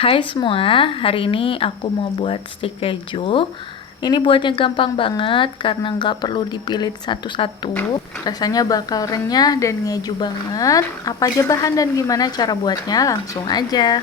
Hai semua, hari ini aku mau buat stick keju. Ini buatnya gampang banget karena nggak perlu dipilih satu-satu. Rasanya bakal renyah dan ngeju banget. Apa aja bahan dan gimana cara buatnya langsung aja.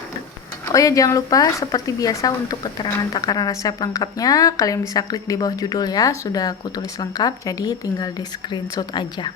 Oh ya jangan lupa seperti biasa untuk keterangan takaran resep lengkapnya Kalian bisa klik di bawah judul ya. Sudah aku tulis lengkap jadi tinggal di screenshot aja.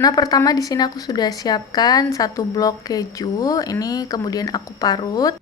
Nah, pertama di sini aku sudah siapkan satu blok keju. Ini kemudian aku parut.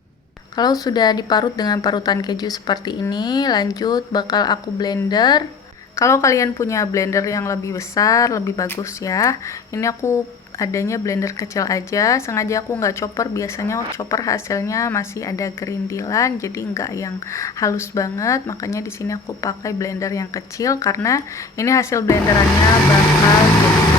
Kalau sudah diparut dengan parutan keju seperti ini, lanjut bakal aku blender. Kalau kalian punya blender yang lebih besar, lebih bagus ya. Ini aku adanya blender kecil aja. Sengaja aku nggak chopper, biasanya chopper hasilnya masih ada gerindilan, jadi nggak yang halus banget. Makanya di sini aku pakai blender yang kecil karena ini hasil blenderannya bakal jadi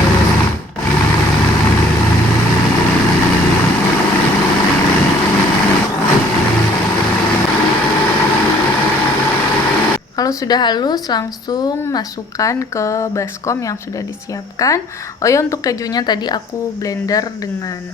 Kalau sudah halus langsung masukkan ke baskom yang sudah disiapkan. Oh ya untuk kejunya tadi aku blender dengan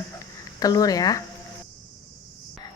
telur ya.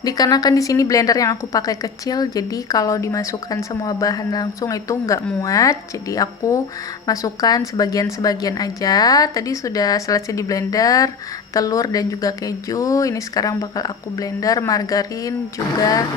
Dikarenakan di sini blender yang aku pakai kecil, jadi kalau dimasukkan semua bahan langsung itu nggak muat. Jadi aku masukkan sebagian-sebagian aja. Tadi sudah selesai di blender, telur dan juga keju. Ini sekarang bakal aku blender margarin juga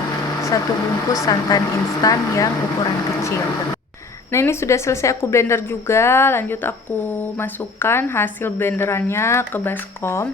satu bungkus santan instan yang ukuran kecil. Nah ini sudah selesai aku blender juga, lanjut aku masukkan hasil blenderannya ke baskom.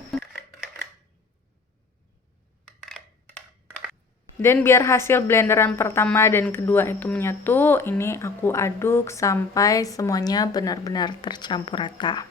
Dan biar hasil blenderan pertama dan kedua itu menyatu, ini aku aduk sampai semuanya benar-benar tercampur rata.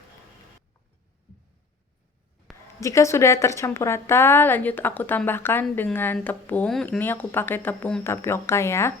Jika sudah tercampur rata, lanjut aku tambahkan dengan tepung. Ini aku pakai tepung tapioka ya.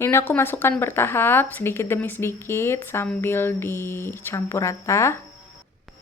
Ini aku masukkan bertahap sedikit demi sedikit sambil dicampur rata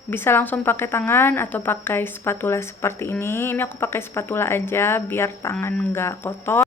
bisa langsung pakai tangan atau pakai spatula seperti ini ini aku pakai spatula aja biar tangan nggak kotor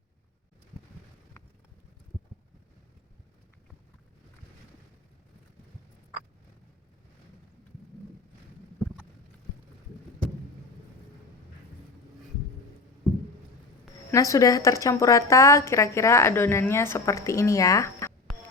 Nah, sudah tercampur rata, kira-kira adonannya seperti ini ya.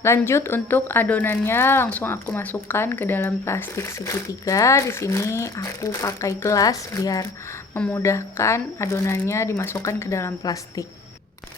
Lanjut untuk adonannya langsung aku masukkan ke dalam plastik segitiga. Di sini aku pakai gelas biar memudahkan adonannya dimasukkan ke dalam plastik.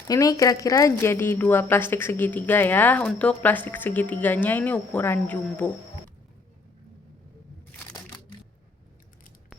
Ini kira-kira jadi dua plastik segitiga ya. Untuk plastik segitiganya ini ukuran jumbo.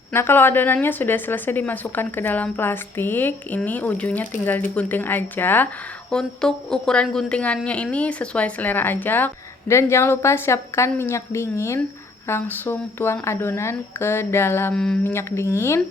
Nah, kalau adonannya sudah selesai dimasukkan ke dalam plastik, ini ujungnya tinggal digunting aja. Untuk ukuran guntingannya ini sesuai selera aja. Dan jangan lupa siapkan minyak dingin, langsung tuang adonan ke dalam minyak dingin.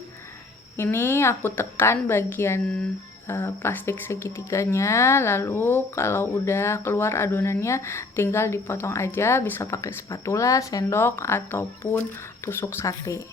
Ini aku tekan bagian e, plastik segitiganya, lalu kalau udah keluar adonannya tinggal dipotong aja, bisa pakai spatula, sendok ataupun tusuk sate.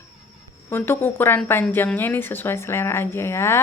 Untuk ukuran panjangnya ini sesuai selera aja ya.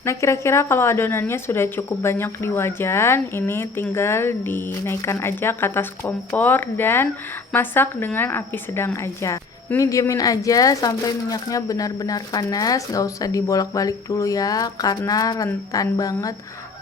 Nah, kira-kira kalau adonannya sudah cukup banyak di wajan, ini tinggal dinaikkan aja ke atas kompor dan masak dengan api sedang aja. Ini diamin aja sampai minyaknya benar-benar panas, nggak usah dibolak-balik dulu ya, karena rentan banget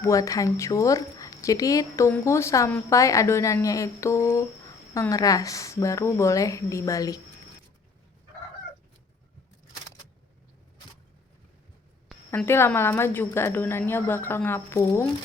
buat hancur. Jadi tunggu sampai adonannya itu mengeras, baru boleh dibalik. Nanti lama-lama juga adonannya bakal ngapung.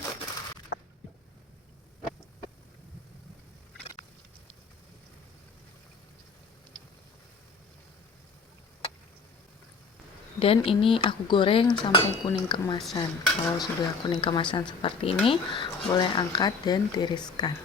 Dan ini aku goreng sampai kuning kemasan. Kalau sudah kuning kemasan seperti ini boleh angkat dan tiriskan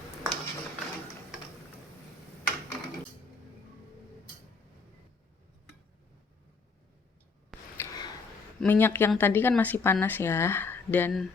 minyak yang tadi kan masih panas ya dan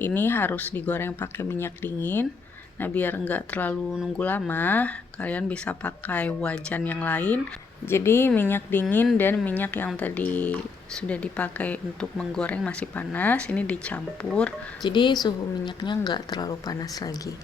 ini harus digoreng pakai minyak dingin. Nah biar enggak terlalu nunggu lama kalian bisa pakai wajan yang lain. Jadi minyak dingin dan minyak yang tadi sudah dipakai untuk menggoreng masih panas ini dicampur. Jadi suhu minyaknya enggak terlalu panas lagi.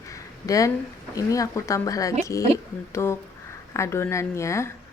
Dan ini aku tambah lagi untuk adonannya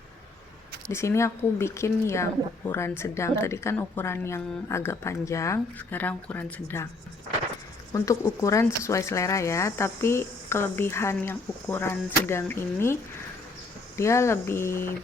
Di sini aku bikin yang ukuran sedang. Tadi kan ukuran yang agak panjang, sekarang ukuran sedang. Untuk ukuran sesuai selera ya, tapi kelebihan yang ukuran sedang ini dia lebih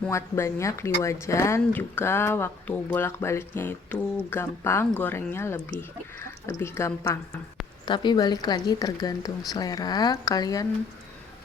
muat banyak di wajan juga waktu bolak-baliknya itu gampang gorengnya lebih lebih gampang tapi balik lagi tergantung selera kalian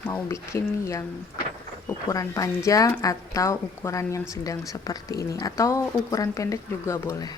mau bikin yang ukuran panjang atau ukuran yang sedang seperti ini atau ukuran pendek juga boleh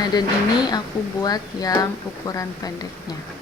Nah, dan ini aku buat yang ukuran pendeknya.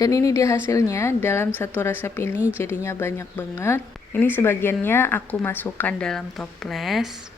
Dan ini dia hasilnya, dalam satu resep ini jadinya banyak banget. Ini sebagiannya aku masukkan dalam toples.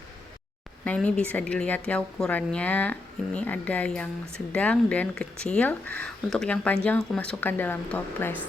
Nah ini bisa dilihat ya ukurannya, ini ada yang sedang dan kecil. Untuk yang panjang aku masukkan dalam toples.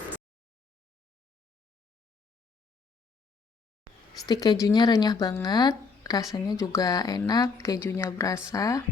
Stik kejunya renyah banget, rasanya juga enak, kejunya berasa.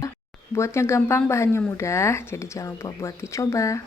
Buatnya gampang, bahannya mudah, jadi jangan lupa buat dicoba.